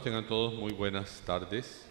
Hermanos, tengan todos muy buenas tardes.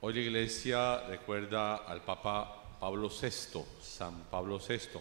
Hoy la iglesia recuerda al Papa Pablo VI, San Pablo VI.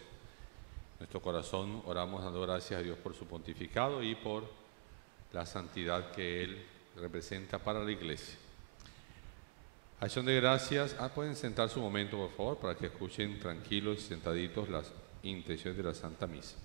Nuestro corazón oramos dando gracias a Dios por su pontificado y por la santidad que Él representa para la iglesia. Acción de gracias. Ah, pueden sentarse un momento, por favor, para que escuchen tranquilos y sentaditos las intenciones de la Santa Misa.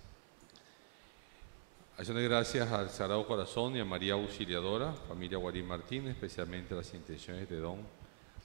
Acción de gracias al Sagrado Corazón y a María Auxiliadora, familia Guarín Martínez, especialmente las intenciones de Don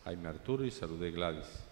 Jaime Arturo y salud de Gladys.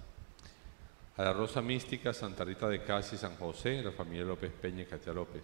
A la Rosa Mística, Santa Rita de Casi, San José, la familia López Peña y Katia López.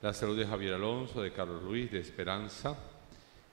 La salud de Javier Alonso, de Carlos Luis, de Esperanza,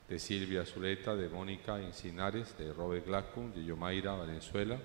de Silvia Zuleta, de Mónica Encinares, de Robert Glacun, de Yomaira Valenzuela,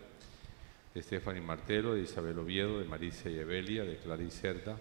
de Stephanie Martelo, de Isabel Oviedo, de Marisa y Evelia, de Clarice Cerda,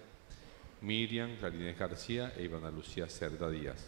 Miriam, Clarinés García e Ivana Lucía Cerda Díaz.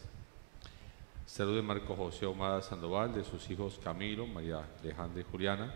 Salud de Marco José Omada Sandoval, de sus hijos Camilo, María Alejandra y Juliana.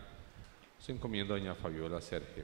Se encomienda a doña Fabiola Sergio.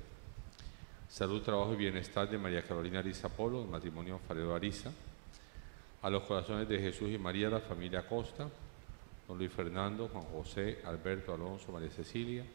Salud, trabajo y bienestar de María Carolina Ariza Polo, del matrimonio Faredo Ariza. A los corazones de Jesús y María, la familia Costa, don Luis Fernando, Juan José, Alberto, Alonso, María Cecilia.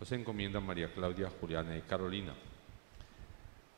Los encomiendan María Claudia, Juliana y Carolina.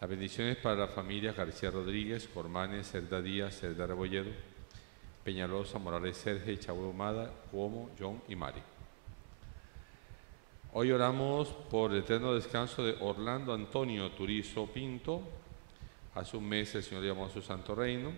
Las bendiciones para la familia García Rodríguez, Cormanes, Cerda Díaz, Cerda Rebolledo, Peñalosa, Morales Sergio, Chavo Humada, Cuomo, John y Mari. Hoy oramos por el eterno descanso de Orlando Antonio Turizo Pinto. Hace un mes el Señor llamó a su santo reino.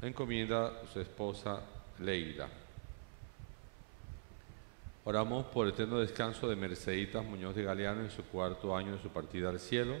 La encomienda a su esposa Leila. Oramos por el eterno descanso de Merceditas Muñoz de Galeano en su cuarto año de su partida al cielo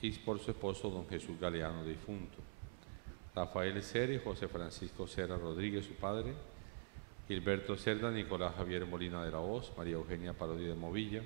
y por su esposo don Jesús Galeano difunto. Rafael Cera José Francisco Cera Rodríguez, su padre, Gilberto Cerda, Nicolás Javier Molina de la Hoz, María Eugenia Parodi de Movilla,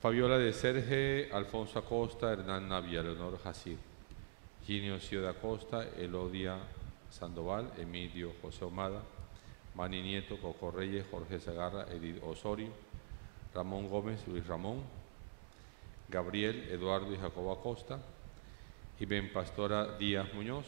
Fabiola de Serge, Alfonso Acosta, Hernán Navia, Leonor Jacir, Ginio Ciudad Acosta, Elodia Sandoval, Emilio José Omada, Mani Nieto, Coco Reyes, Jorge Zagarra, Edith Osorio, Ramón Gómez, Luis Ramón, Gabriel, Eduardo y Jacobo Acosta, y Ben Pastora Díaz Muñoz,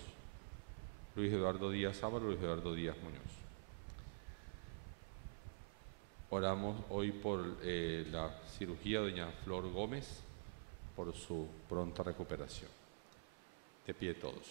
Luis Eduardo Díaz Ábalo, Luis Eduardo Díaz Muñoz. Oramos hoy por eh, la cirugía de doña Flor Gómez, por su pronta recuperación. De pie todos.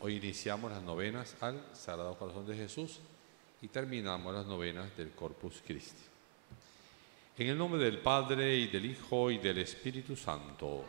Hoy iniciamos las novenas al Sagrado Corazón de Jesús y terminamos las novenas del Corpus Christi. En el nombre del Padre y del Hijo y del Espíritu Santo,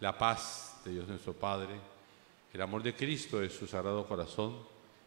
la paz de Dios nuestro Padre, el amor de Cristo de su Sagrado Corazón,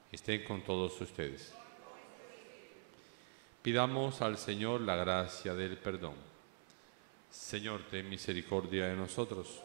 estén con todos ustedes. Pidamos al Señor la gracia del perdón. Señor, ten misericordia de nosotros.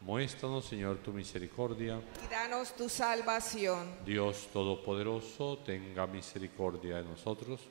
Muéstranos, Señor, tu misericordia. y danos tu salvación. Dios Todopoderoso, tenga misericordia de nosotros,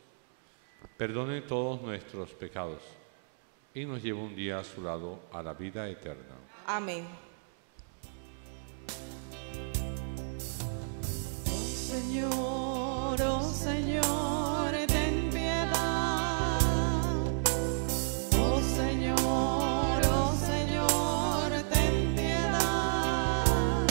perdone todos nuestros pecados y nos lleve un día a su lado a la vida eterna. Amén. Señor, oh Señor,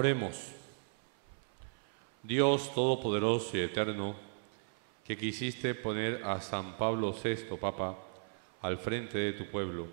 Oremos. Dios Todopoderoso y Eterno, que quisiste poner a San Pablo VI, Papa, al frente de tu pueblo,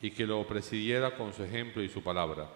y que lo presidiera con su ejemplo y su palabra.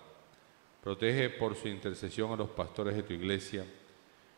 Protege por su intercesión a los pastores de tu iglesia,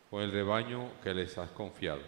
con el rebaño que les has confiado,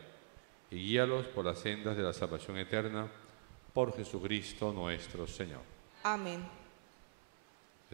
y guíalos por las sendas de la salvación eterna, por Jesucristo nuestro Señor. Amén.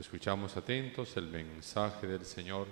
Escuchamos atentos el mensaje del Señor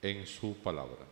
en su palabra.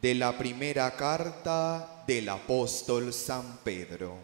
De la primera carta del apóstol San Pedro.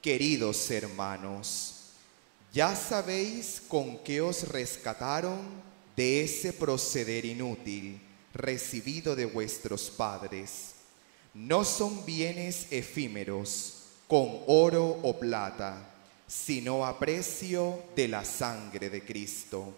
Queridos hermanos, ya sabéis con qué os rescataron de ese proceder inútil recibido de vuestros padres. No son bienes efímeros con oro o plata, sino a precio de la sangre de Cristo,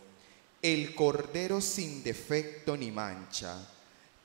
el Cordero sin defecto ni mancha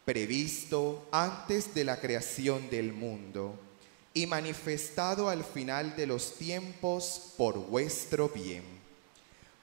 previsto antes de la creación del mundo y manifestado al final de los tiempos por vuestro bien.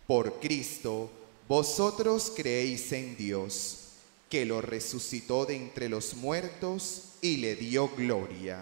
Por Cristo, vosotros creéis en Dios, que lo resucitó de entre los muertos y le dio gloria.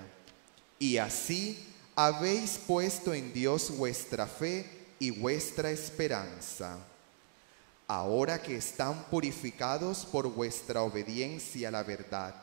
Y así habéis puesto en Dios vuestra fe y vuestra esperanza. Ahora que están purificados por vuestra obediencia a la verdad,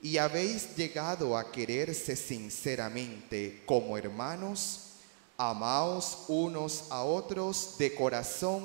y habéis llegado a quererse sinceramente como hermanos, amaos unos a otros de corazón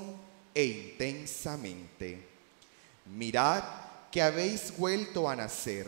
e intensamente. Mirad que habéis vuelto a nacer,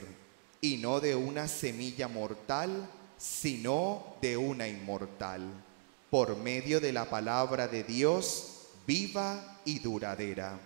y no de una semilla mortal, sino de una inmortal, por medio de la palabra de Dios viva y duradera,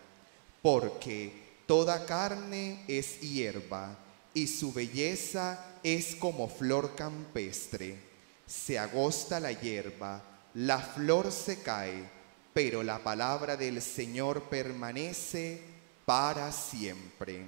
porque toda carne es hierba y su belleza es como flor campestre. Se agosta la hierba, la flor se cae, pero la palabra del Señor permanece para siempre.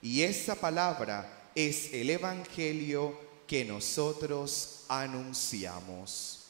Y esa palabra es el Evangelio que nosotros anunciamos.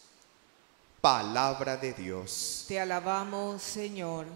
Palabra de Dios. Te alabamos, Señor.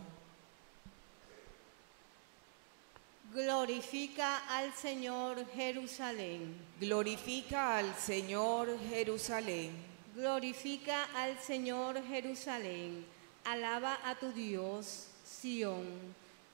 Glorifica al Señor Jerusalén. Glorifica al Señor Jerusalén. Glorifica al Señor Jerusalén. Alaba a tu Dios, Sión,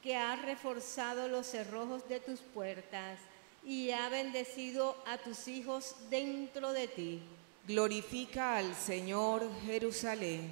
que ha reforzado los cerrojos de tus puertas y ha bendecido a tus hijos dentro de ti. Glorifica al Señor Jerusalén.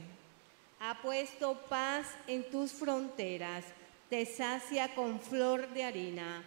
Ha puesto paz en tus fronteras, te sacia con flor de harina.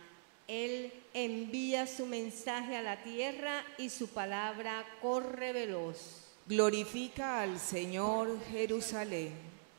Él envía su mensaje a la tierra y su palabra corre veloz. Glorifica al Señor Jerusalén.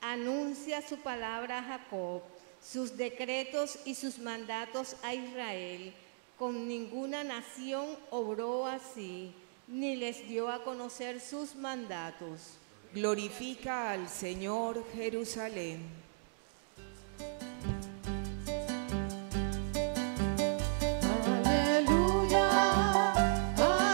Anuncia su palabra a Jacob, sus decretos y sus mandatos a Israel. Con ninguna nación obró así, ni les dio a conocer sus mandatos. Glorifica al Señor Jerusalén.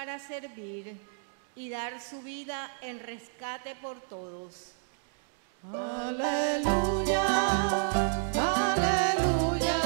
Para servir y dar su vida en rescate por todos. Aleluya, aleluya,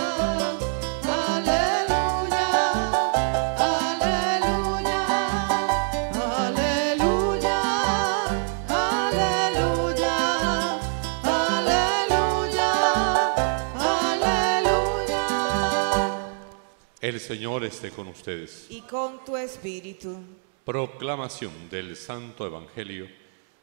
El Señor esté con ustedes. Y con tu espíritu. Proclamación del Santo Evangelio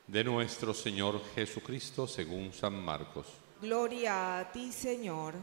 de nuestro Señor Jesucristo según San Marcos. Gloria a ti, Señor.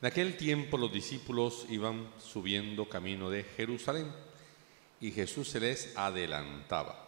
En aquel tiempo los discípulos iban subiendo camino de Jerusalén y Jesús se les adelantaba.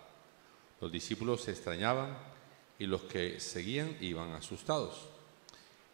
Los discípulos se extrañaban y los que seguían iban asustados.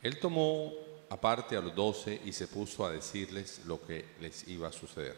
Él tomó aparte a los doce y se puso a decirles lo que les iba a suceder.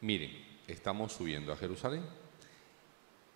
Miren, estamos subiendo a Jerusalén.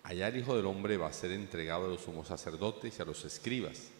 Allá el Hijo del Hombre va a ser entregado a los sumos sacerdotes y a los escribas.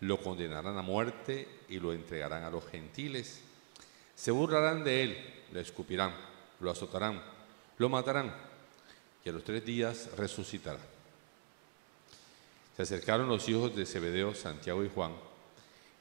Lo condenarán a muerte y lo entregarán a los gentiles. Se burlarán de él, lo escupirán, lo azotarán, lo matarán. y a los tres días resucitará. Se acercaron los hijos de Zebedeo, Santiago y Juan,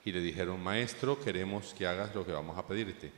y le dijeron, Maestro, queremos que hagas lo que vamos a pedirte.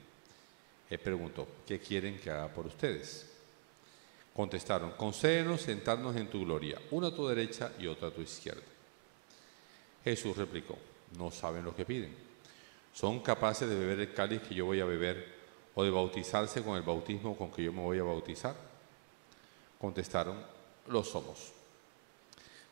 Él preguntó, ¿qué quieren que haga por ustedes? Contestaron, concédenos sentarnos en tu gloria, una a tu derecha y otra a tu izquierda. Jesús replicó, no saben lo que piden. ¿Son capaces de beber el cáliz que yo voy a beber o de bautizarse con el bautismo con que yo me voy a bautizar? Contestaron, lo somos.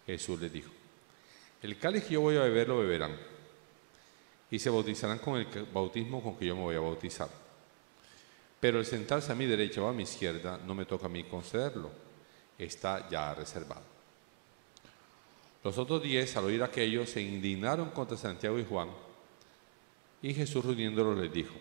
Jesús les dijo, el cáliz que yo voy a beber lo beberán y se bautizarán con el bautismo con que yo me voy a bautizar. Pero el sentarse a mi derecha o a mi izquierda no me toca a mí concederlo, está ya reservado. Los otros diez, al oír aquello, se indignaron contra Santiago y Juan, y Jesús reuniéndolos les dijo,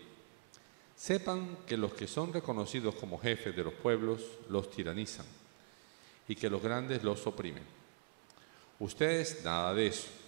sepan que los que son reconocidos como jefes de los pueblos los tiranizan, y que los grandes los oprimen. Ustedes nada de eso.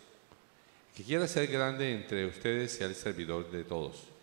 Que quiera ser grande entre ustedes sea el servidor de todos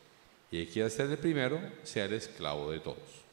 y el que quiera ser el primero sea el esclavo de todos.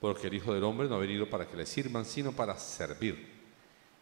Porque el Hijo del Hombre no ha venido para que le sirvan, sino para servir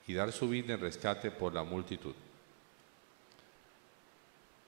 y dar su vida en rescate por la multitud.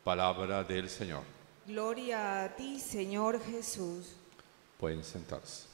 Palabra del Señor. Gloria a ti, Señor Jesús. Pueden sentarse.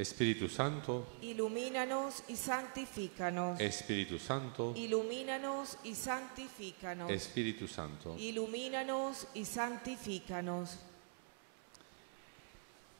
Espíritu Santo, Ilumínanos y santifícanos. Espíritu Santo, Ilumínanos y santifícanos. Espíritu Santo. Ilumínanos y santifícanos.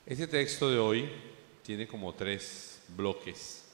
Este texto de hoy tiene como tres bloques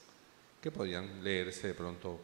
que podrían leerse de pronto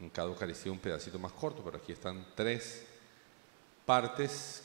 en cada Eucaristía un pedacito más corto, pero aquí están tres partes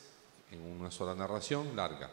en una sola narración larga.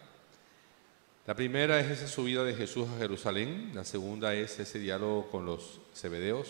La primera es esa subida de Jesús a Jerusalén, la segunda es ese diálogo con los Zebedeos,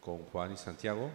con Juan y Santiago,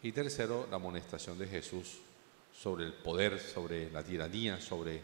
y tercero, la amonestación de Jesús sobre el poder, sobre la tiranía, sobre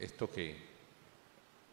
esto que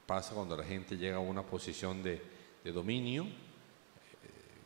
pasa cuando la gente llega a una posición de, de dominio, eh,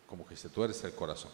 como que se tuerce el corazón.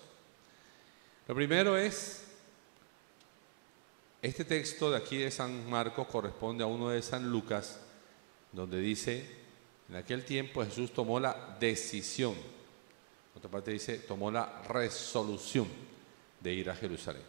Lo primero es, este texto de aquí de San Marcos corresponde a uno de San Lucas, donde dice, en aquel tiempo Jesús tomó la decisión, otra parte dice, tomó la resolución de ir a Jerusalén.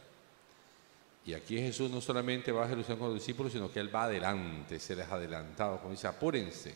Y aquí Jesús no solamente va a Jerusalén con los discípulos, sino que Él va adelante, se les ha adelantado, como dice, apúrense,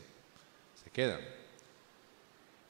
se quedan.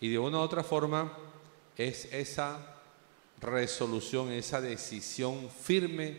Y de una u otra forma es esa resolución, esa decisión firme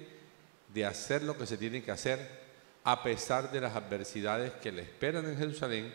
de hacer lo que se tiene que hacer a pesar de las adversidades que le esperan en Jerusalén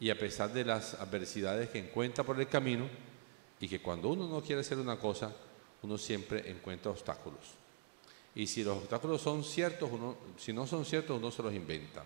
y a pesar de las adversidades que encuentra por el camino y que cuando uno no quiere hacer una cosa, uno siempre encuentra obstáculos. Y si los obstáculos son ciertos, uno, si no son ciertos, uno se los inventa.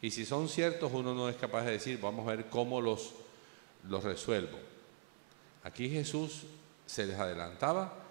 Y si son ciertos, uno no es capaz de decir, vamos a ver cómo los, los resuelvo. Aquí Jesús se les adelantaba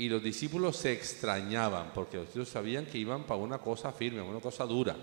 y los discípulos se extrañaban porque los discípulos sabían que iban para una cosa firme, una cosa dura.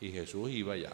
Y Jesús iba ya.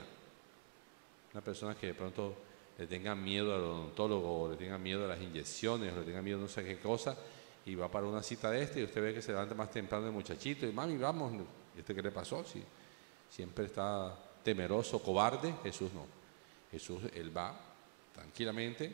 Una persona que de pronto le tenga miedo al odontólogo, o le tenga miedo a las inyecciones, o le tenga miedo a no sé qué cosa, y va para una cita de este y usted ve que se levanta más temprano el muchachito y mami, vamos. ¿Y este qué le pasó? Si siempre está temeroso, cobarde, Jesús no. Jesús, él va tranquilamente,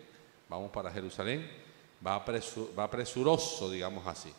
vamos para Jerusalén va, va presuroso, digamos así.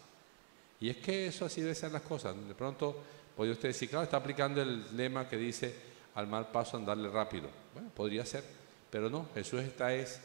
Y es que eso así debe ser las cosas. De pronto podría usted decir, claro, está aplicando el lema que dice al mal paso andarle rápido. Bueno, podría ser, pero no, Jesús está es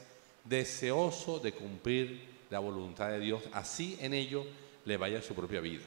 deseoso de cumplir la voluntad de Dios, así en ello le vaya su propia vida.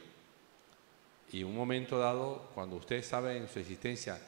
Y un momento dado, cuando usted sabe en su existencia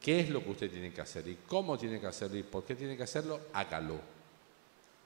qué es lo que usted tiene que hacer y cómo tiene que hacerlo y por qué tiene que hacerlo, hágalo.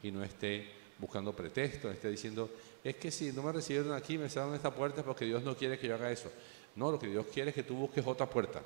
Y no esté buscando pretextos, esté diciendo, es que si no me recibieron aquí, me cerraron esta puerta porque Dios no quiere que yo haga eso. No, lo que Dios quiere es que tú busques otra puerta.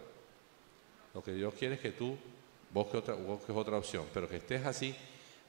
Lo que Dios quiere es que tú busques otra, busques otra opción, pero que estés así,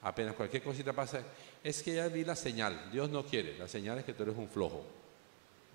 apenas cualquier cosita pasa, es que ya vi la señal, Dios no quiere, la señal es que tú eres un flojo.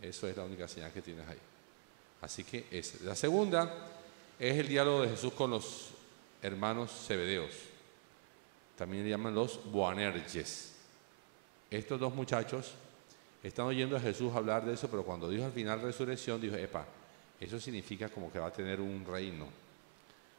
Eso es la única señal que tienes ahí. Así que es. La segunda es el diálogo de Jesús con los hermanos Zebedeos. También le llaman los Boanerges estos dos muchachos están oyendo a Jesús hablar de eso, pero cuando dijo al final resurrección, dijo, epa, eso significa como que va a tener un reino,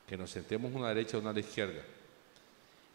que nos sentemos una derecha una a la izquierda.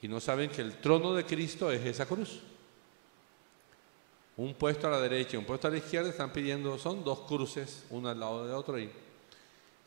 y no saben que el trono de Cristo es esa cruz. Un puesto a la derecha y un puesto a la izquierda están pidiendo, son dos cruces, uno al lado de otro, y,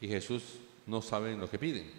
y Jesús no sabe lo que piden.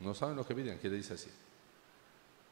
No saben lo que piden, ¿qué le dice así?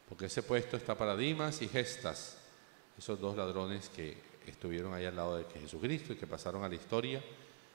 Porque ese puesto está para Dimas y Gestas, esos dos ladrones que estuvieron ahí al lado de Jesucristo y que pasaron a la historia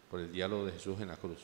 por el diálogo de Jesús en la cruz.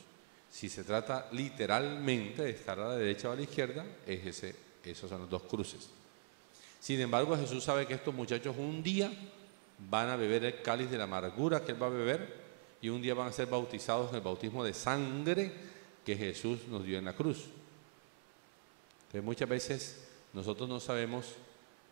Si se trata literalmente de estar a la derecha o a la izquierda, es ese, esos son los dos cruces. Sin embargo, Jesús sabe que estos muchachos un día van a beber el cáliz de la amargura que Él va a beber y un día van a ser bautizados en el bautismo de sangre que Jesús nos dio en la cruz. Entonces muchas veces nosotros no sabemos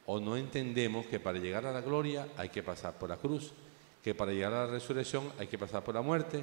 o no entendemos que para llegar a la gloria hay que pasar por la cruz, que para llegar a la resurrección hay que pasar por la muerte,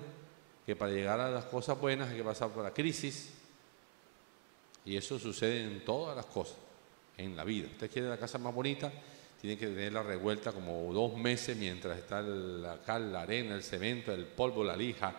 que para llegar a las cosas buenas hay que pasar por la crisis. Y eso sucede en todas las cosas, en la vida. Usted quiere la casa más bonita, tiene que tenerla revuelta como dos meses mientras está la cal, la arena, el cemento, el polvo, la lija,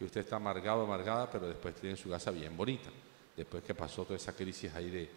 y usted está amargado, amargada, pero después tiene su casa bien bonita, después que pasó toda esa crisis ahí de,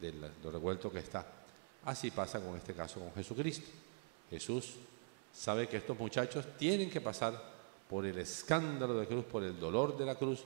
de lo revuelto que está. Así pasa con este caso con Jesucristo. Jesús sabe que estos muchachos tienen que pasar por el escándalo de cruz, por el dolor de la cruz,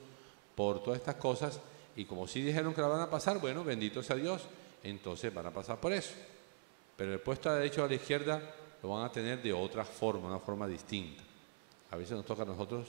por todas estas cosas, y como si dijeron que la van a pasar, bueno, bendito sea Dios, entonces van a pasar por eso. Pero el puesto a la derecha o a la izquierda lo van a tener de otra forma, una forma distinta. A veces nos toca a nosotros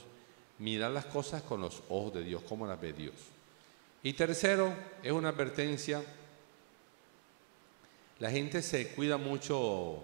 mirar las cosas con los ojos de Dios, como las ve Dios. Y tercero, es una advertencia. La gente se cuida mucho.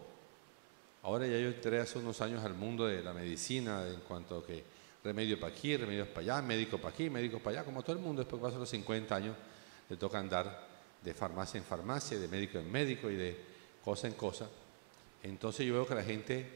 Ahora ya yo entré hace unos años al mundo de la medicina en cuanto a que remedio para aquí, remedios para allá, médico para aquí, médico para allá, como todo el mundo, después de los 50 años, le toca andar de farmacia en farmacia, de médico en médico y de cosa en cosa. Entonces yo veo que la gente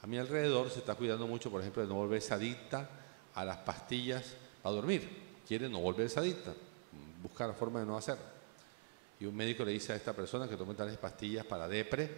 a mi alrededor se está cuidando mucho, por ejemplo, de no volverse adicta a las pastillas para dormir. Quiere no volverse adicta, buscar la forma de no hacerlo. Y un médico le dice a esta persona que tome tales pastillas para depre,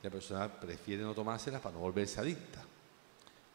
la persona prefiere no tomárselas para no volverse adicta.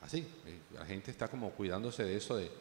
Así, la gente está como cuidándose de eso, de,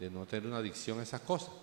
de no tener una adicción a esas cosas.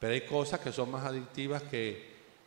Pero hay cosas que son más adictivas que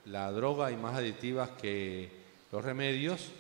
la droga y más adictivas que los remedios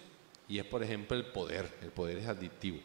y es, por ejemplo, el poder. El poder es adictivo.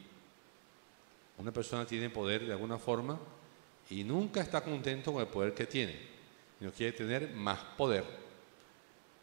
Una persona tiene poder de alguna forma y nunca está contento con el poder que tiene, sino quiere tener más poder.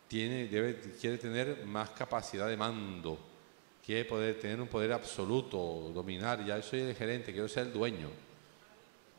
Tiene, debe, quiere tener más capacidad de mando, quiere poder tener un poder absoluto, dominar, ya soy el gerente, quiero ser el dueño.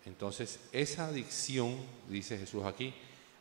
Entonces, esa adicción, dice Jesús aquí,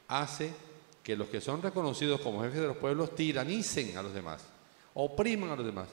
hace que los que son reconocidos como jefes de los pueblos tiranicen a los demás, opriman a los demás.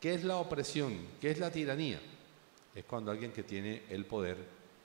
¿Qué es la opresión? ¿Qué es la tiranía? Es cuando alguien que tiene el poder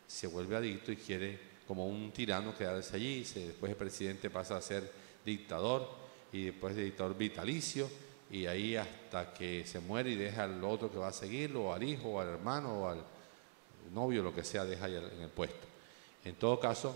se vuelve adicto y quiere, como un tirano, quedarse allí, después el presidente pasa a ser dictador y después de dictador vitalicio y ahí hasta que se muere y deja al otro que va a seguirlo, o al hijo, o al hermano, o al novio, lo que sea, deja en el puesto. En todo caso,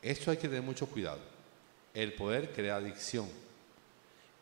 esto hay que tener mucho cuidado. El poder crea adicción.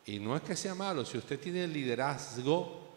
Y no es que sea malo, si usted tiene liderazgo,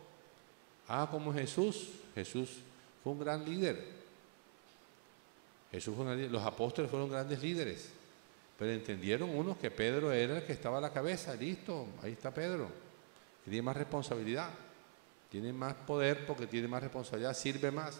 haga como Jesús. Jesús fue un gran líder. Jesús fue Los apóstoles fueron grandes líderes. Pero entendieron unos que Pedro era el que estaba a la cabeza. Listo, ahí está Pedro. Tiene más responsabilidad. Tiene más poder porque tiene más responsabilidad, sirve más.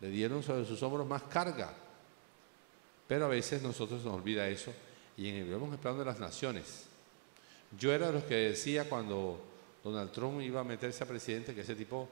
Le dieron sobre sus hombros más carga. Pero a veces nosotros nos olvida eso y en el, vemos el plan de las naciones. Yo era de los que decía cuando Donald Trump iba a meterse a presidente que ese tipo,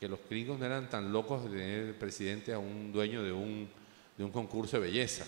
que los gringos no eran tan locos de tener presidente a un dueño de un concurso de belleza.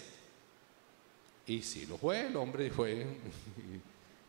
Y sí lo fue, el hombre fue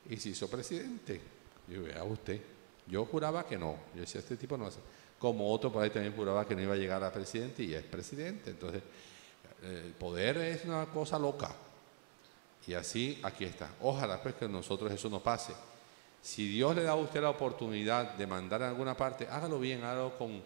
y, se hizo presidente. Yo vea usted, yo juraba que no, yo decía, este tipo no hace. Como otro por ahí también juraba que no iba a llegar a presidente y es presidente. Entonces, el poder es una cosa loca. Y así aquí está. Ojalá pues que nosotros eso no pase. Si Dios le da a usted la oportunidad de mandar a alguna parte, hágalo bien, hágalo con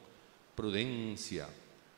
prudencia,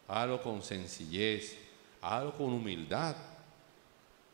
hágalo con sencillez, hágalo con humildad,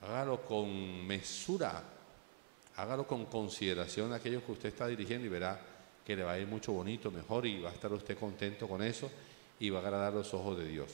hágalo con mesura, hágalo con consideración a aquellos que usted está dirigiendo y verá que le va a ir mucho bonito, mejor y va a estar usted contento con eso y va a agradar los ojos de Dios.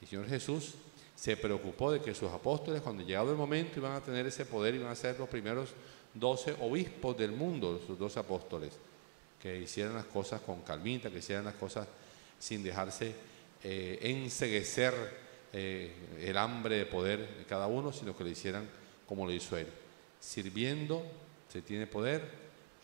Y Señor Jesús se preocupó de que sus apóstoles, cuando llegado el momento, iban a tener ese poder, iban a ser los primeros doce obispos del mundo, sus doce apóstoles, que hicieran las cosas con calmita, que hicieran las cosas sin dejarse eh, enseguecer eh, el hambre de poder de cada uno, sino que lo hicieran como lo hizo él. Sirviendo se tiene poder,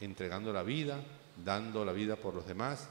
entregando la vida, dando la vida por los demás,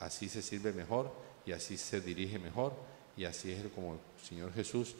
así se sirve mejor y así se dirige mejor y así es como el Señor Jesús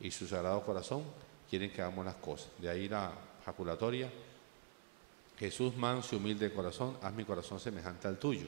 y su Sagrado Corazón quieren que hagamos las cosas. De ahí la jaculatoria, Jesús manso y humilde de corazón, haz mi corazón semejante al tuyo.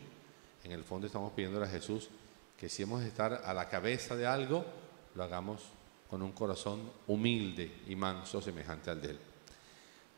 En el fondo estamos pidiendo a Jesús que si hemos de estar a la cabeza de algo, lo hagamos con un corazón humilde y manso semejante al de Él.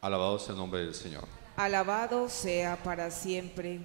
Alabado sea el nombre del Señor. Alabado sea para siempre.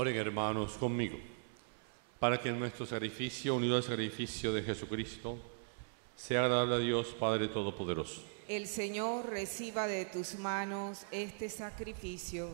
Oren hermanos conmigo, para que nuestro sacrificio, unido al sacrificio de Jesucristo, sea agradable a Dios Padre Todopoderoso. El Señor reciba de tus manos este sacrificio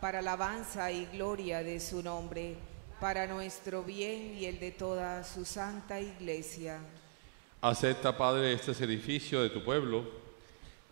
para alabanza y gloria de su nombre, para nuestro bien y el de toda su santa iglesia. Acepta, Padre, este sacrificio de tu pueblo,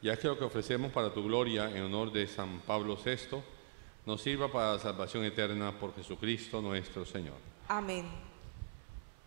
ya que lo que ofrecemos para tu gloria en honor de San Pablo VI, nos sirva para la salvación eterna por Jesucristo nuestro Señor. Amén.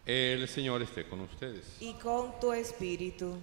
El Señor esté con ustedes. Y con tu espíritu.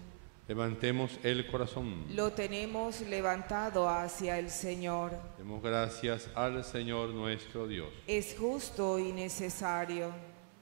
Levantemos el corazón. Lo tenemos levantado hacia el Señor. Demos gracias al Señor nuestro Dios. Es justo y necesario.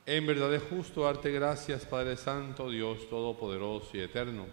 En verdad es justo darte gracias, Padre Santo, Dios Todopoderoso y Eterno,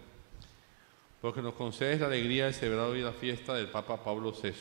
porque nos concedes la alegría de celebrar hoy la fiesta del Papa Pablo VI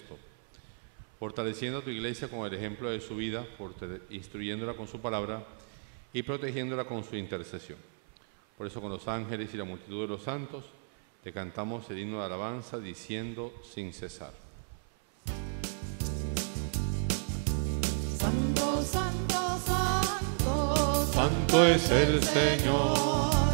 fortaleciendo a tu iglesia con el ejemplo de su vida, instruyéndola con su palabra y protegiéndola con su intercesión. Por eso con los ángeles y la multitud de los santos te cantamos el himno de alabanza diciendo sin cesar. Santo, santo, santo, santo es el Señor,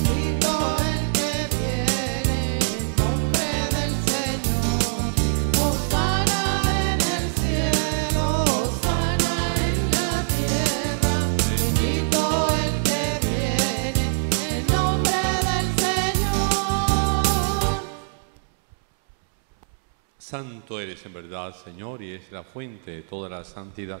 en verdad, Señor, y es la fuente de toda la santidad.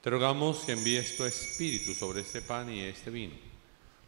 Te rogamos que envíes tu Espíritu sobre este pan y este vino,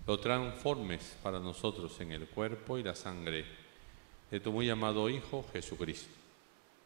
lo transformes para nosotros en el cuerpo y la sangre de tu muy amado Hijo Jesucristo.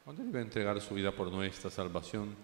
Cuando él iba a entregar su vida por nuestra salvación,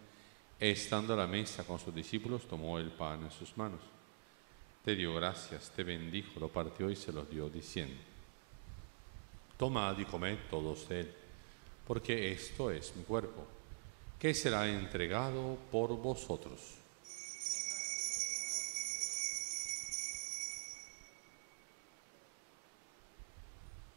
estando a la mesa con sus discípulos, tomó el pan en sus manos. Te dio gracias, te bendijo, lo partió y se los dio diciendo, Tomad y comed todos él porque esto es mi cuerpo, que será entregado por vosotros.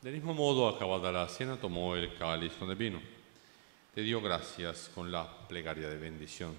Del mismo modo, acabada la cena, tomó el cáliz con el vino. Te dio gracias con la plegaria de bendición.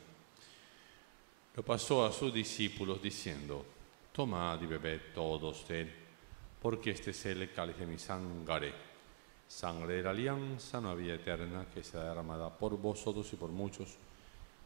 Lo pasó a sus discípulos diciendo, tomad y bebed todos de él, porque este es el cáliz de mi sangre, sangre de la alianza había eterna que será derramada por vosotros y por muchos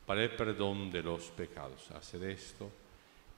para el perdón de los pecados. Haced esto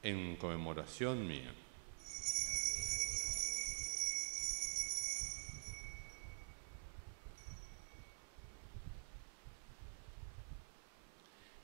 en conmemoración mía.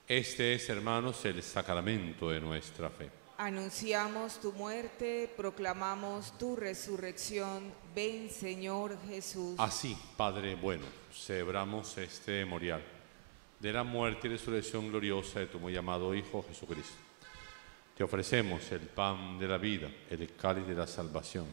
Este es, hermanos, el sacramento de nuestra fe. Anunciamos tu muerte, proclamamos tu resurrección. Señor Jesús. Así, Padre bueno, celebramos este memorial de la muerte y resurrección gloriosa de tu muy amado Hijo Jesucristo. Te ofrecemos el pan de la vida, el cáliz de la salvación,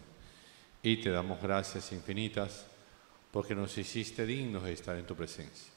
y te damos gracias infinitas porque nos hiciste dignos de estar en tu presencia.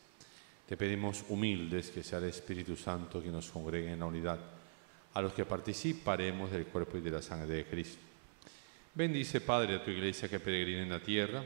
Te pedimos humildes que sea el Espíritu Santo que nos congregue en la unidad, a los que participaremos del cuerpo y de la sangre de Cristo. Bendice, Padre, a tu iglesia que peregrina en la tierra,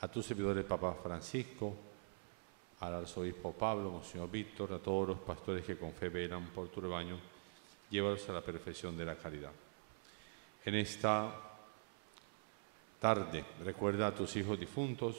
a tu servidor el Papa Francisco, al arzobispo Pablo, Monseñor Víctor, a todos los pastores que con fe velan por tu rebaño, llévalos a la perfección de la caridad. En esta tarde, recuerda a tus hijos difuntos,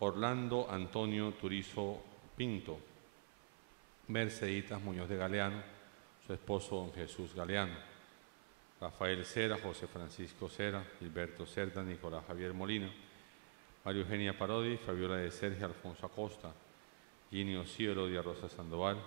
Orlando Antonio Turizo Pinto, Merceditas Muñoz de Galeano, su esposo don Jesús Galeano, Rafael Cera, José Francisco Cera, Gilberto Cerda, Nicolás Javier Molina, María Eugenia Parodi, Fabiola de Sergio, Alfonso Acosta, Ginio Cielo, Díaz Rosa Sandoval,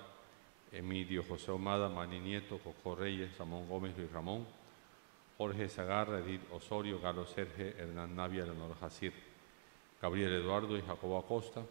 Emilio José Omada, Mani Nieto, Coco Reyes, Ramón Gómez, Luis Ramón, Jorge Zagarra, Edith Osorio, Galo Serge, Hernán Navia, Leonor Jacir, Gabriel Eduardo y Jacobo Acosta,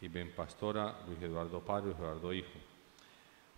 y Ben Pastora, Luis Eduardo Padre, Eduardo Hijo.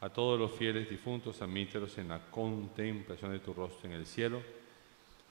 A todos los fieles difuntos, admítelos en la contemplación de tu rostro en el cielo,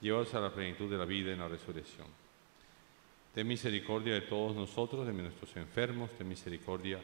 llévalos a la plenitud de la vida en la resurrección. Ten misericordia de todos nosotros, de nuestros enfermos, ten misericordia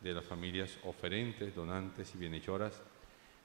de las familias oferentes, donantes y bienhechoras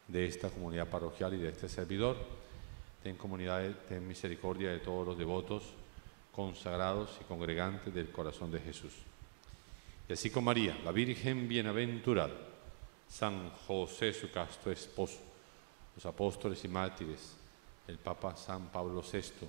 de esta comunidad parroquial y de este servidor. Ten, comunidad, ten misericordia de todos los devotos, consagrados y congregantes del corazón de Jesús. Y así con María, la Virgen bienaventurada, San José su casto esposo, los apóstoles y mártires, el Papa San Pablo VI,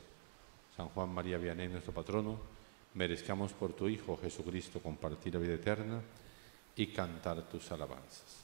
San Juan María Vianney, nuestro patrono, merezcamos por tu Hijo Jesucristo compartir la vida eterna y cantar tus alabanzas.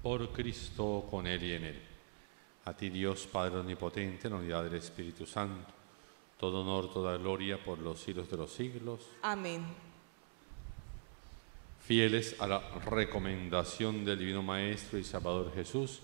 Por Cristo, con Él y en Él. A ti Dios Padre Omnipotente, en la unidad del Espíritu Santo, todo honor, toda gloria por los siglos de los siglos. Amén. Fieles a la recomendación del Divino Maestro y Salvador Jesús,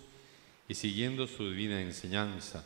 y siguiendo su divina enseñanza,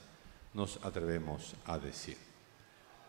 nos atrevemos a decir.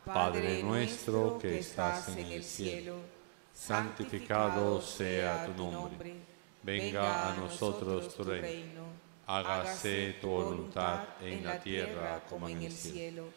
Padre nuestro que estás en el cielo, santificado sea tu nombre. Venga a nosotros tu reino. Hágase tu voluntad en la tierra como en el cielo.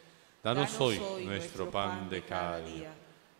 Danos hoy nuestro pan de cada día.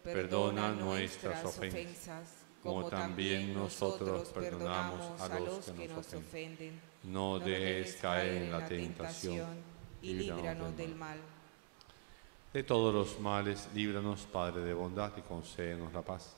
Perdona nuestras ofensas, como también nosotros perdonamos a los que nos ofenden. No dejes caer en la tentación y líbranos del mal. De todos los males, líbranos, Padre de bondad, y concédenos la paz,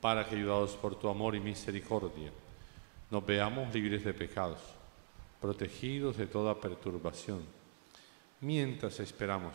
para que, ayudados por tu amor y misericordia, nos veamos libres de pecados, protegidos de toda perturbación, mientras esperamos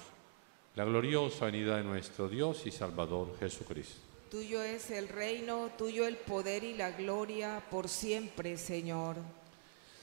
la gloriosa venida de nuestro Dios y Salvador Jesucristo. Tuyo es el reino, tuyo el poder y la gloria por siempre, Señor.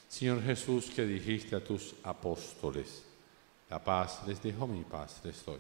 Señor Jesús, que dijiste a tus apóstoles, la paz les dejo, mi paz les doy.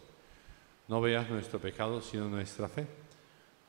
No veas nuestro pecado, sino nuestra fe.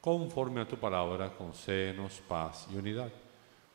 Conforme a tu palabra, concédenos paz y unidad.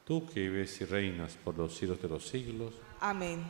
Tú que vives y reinas por los siglos de los siglos. Amén.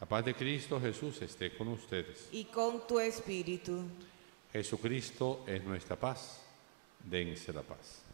La paz de Cristo Jesús esté con ustedes. Y con tu espíritu. Jesucristo es nuestra paz. Dense la paz.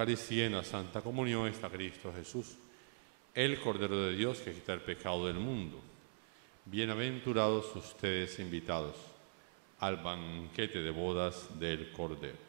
Eucaristía, en la Santa Comunión, está Cristo Jesús, el Cordero de Dios que quita el pecado del mundo. Bienaventurados ustedes invitados al banquete de bodas del Cordero.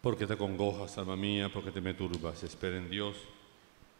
porque te congojas, alma mía, porque te me turbas. Espera en Dios,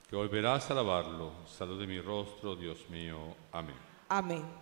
que volverás a alabarlo. Salud de mi rostro, Dios mío. Amén. Amén.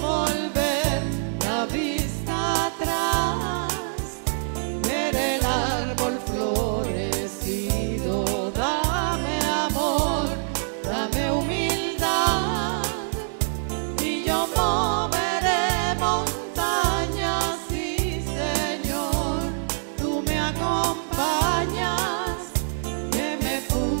é.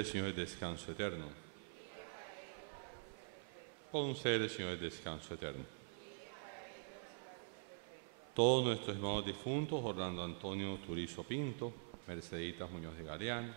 Concede, Señor, descanso eterno. Concede, Señor, descanso eterno. Todos nuestros hermanos difuntos, Orlando Antonio Turizo Pinto, Mercedita Muñoz de Galeán,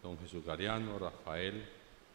Don Jesús Galeano, Rafael,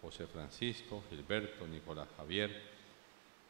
José Francisco, Gilberto, Nicolás Javier,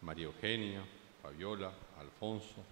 María Eugenia, Fabiola, Alfonso,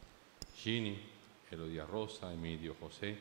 Gini, Elodia Rosa, Emilio José,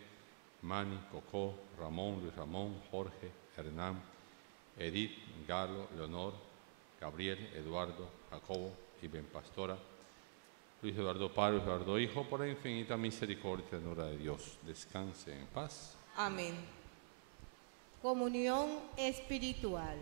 Mani, Cocó, Ramón, Luis Ramón, Jorge, Hernán, Edith, Galo, Leonor, Gabriel, Eduardo, Jacobo y Ben Pastora, Luis Eduardo Padre, Eduardo Hijo, por la infinita misericordia y ternura de Dios. Descanse en paz. Amén. Comunión espiritual.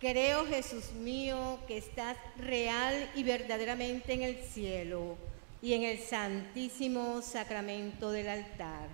Creo, Jesús mío, que estás real y verdaderamente en el cielo y en el santísimo sacramento del altar.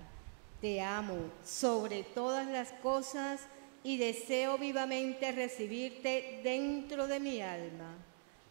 Te amo sobre todas las cosas y deseo vivamente recibirte dentro de mi alma,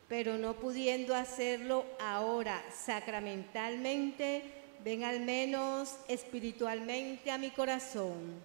pero no pudiendo hacerlo ahora sacramentalmente, ven al menos espiritualmente a mi corazón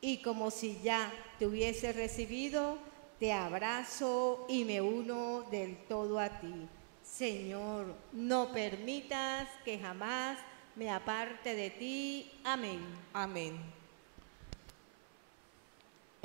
y como si ya te hubiese recibido, te abrazo y me uno del todo a ti. Señor, no permitas que jamás me aparte de ti. Amén. Amén.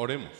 Oremos.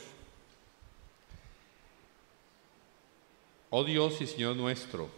Oh Dios y Señor nuestro,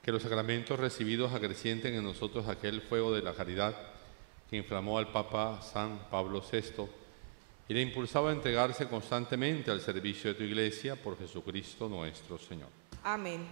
que los sacramentos recibidos acrecienten en nosotros aquel fuego de la caridad que inflamó al Papa San Pablo VI y le impulsaba a entregarse constantemente al servicio de tu iglesia por Jesucristo nuestro Señor. Amén.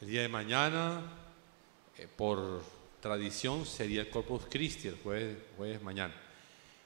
El día de mañana, eh, por tradición, sería el Corpus Christi, el jueves, jueves mañana.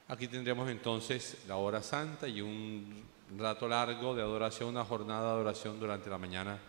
Aquí tendremos entonces la hora santa y un rato largo de adoración, una jornada de adoración durante la mañana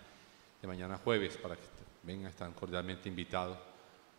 de mañana jueves, para que vengan, están cordialmente invitados.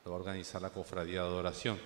Lo va a organizar la cofradía de adoración,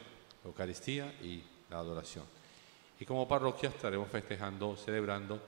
la Eucaristía y la adoración. Y como parroquia estaremos festejando, celebrando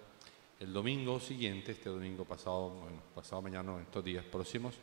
el domingo siguiente, este domingo pasado, bueno, pasado mañana, en estos días próximos,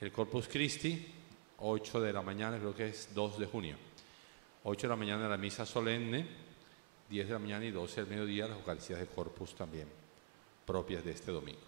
el Corpus Christi, 8 de la mañana, creo que es 2 de junio. 8 de la mañana la misa solemne, 10 de la mañana y 12 del mediodía las Eucaristías de Corpus también, propias de este domingo.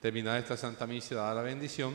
Terminada esta Santa Misa dada la bendición,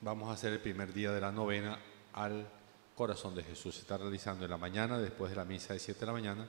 vamos a hacer el primer día de la novena al corazón de Jesús. Se está realizando en la mañana, después de la misa de 7 de la mañana,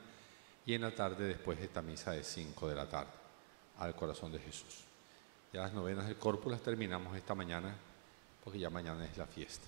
y en la tarde, después de esta misa de 5 de la tarde, al corazón de Jesús. Ya las novenas del Corpus las terminamos esta mañana, porque ya mañana es la fiesta.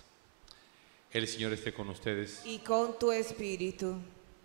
El Señor esté con ustedes. Y con tu espíritu.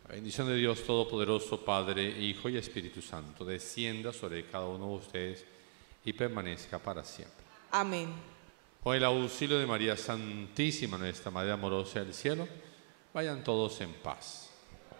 La bendición de Dios Todopoderoso, Padre, Hijo y Espíritu Santo, descienda sobre cada uno de ustedes y permanezca para siempre. Amén. Con el auxilio de María Santísima, nuestra Madre amorosa del cielo, vayan todos en paz.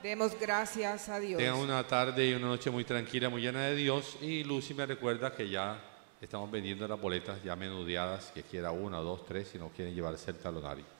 Demos gracias a Dios. Tengan una tarde y una noche muy tranquila, muy llena de Dios. Y Lucy me recuerda que ya estamos vendiendo las boletas ya menudeadas, que quiera una, dos, tres, si no quieren llevarse el talonario.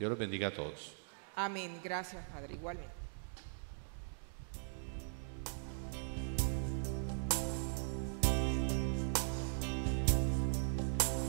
Dios los bendiga a todos. Amén. Gracias, Padre. Igualmente.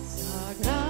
Sagrado